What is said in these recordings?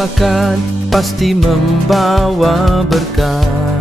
masyarakat pasti membawa berkah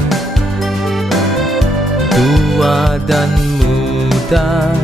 Tua dan muda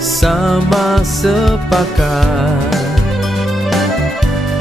sama sepakat.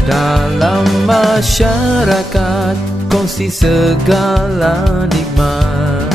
Dalam masyarakat kongsi segala nikmat.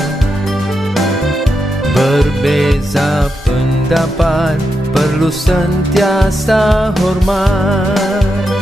Berbeza pendapat perlu sentiasa hormat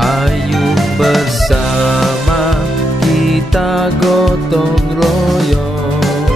Ayo bersama kita gotong royong.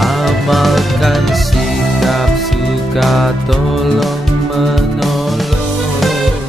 Amalkan sikap suka tolong menolong.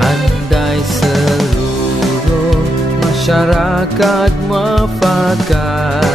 Andai seluruh masyarakat muafakat.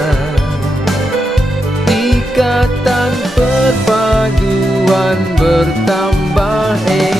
Ikatan perpaduan bertambah era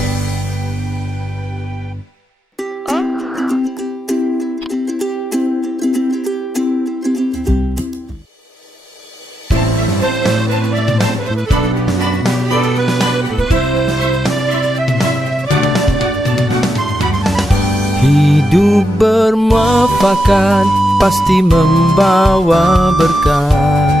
Hidup bermuafakat pasti membawa berkah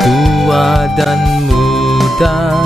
Tua dan muda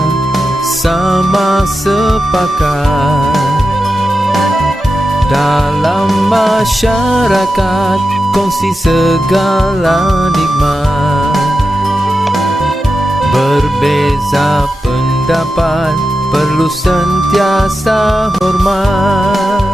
sama sepakat. Dalam masyarakat kongsi segala nikmat Berbeza pendapat perlu sentiasa hormat.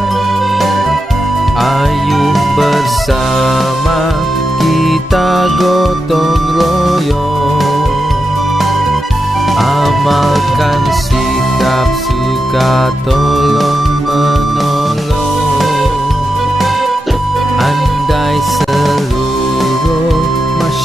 Ayo bersama kita gotong royong. Amalkan sikap suka tolong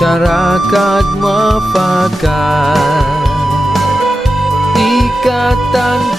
masyarakat muafakat Ikatan perpaduan bertambah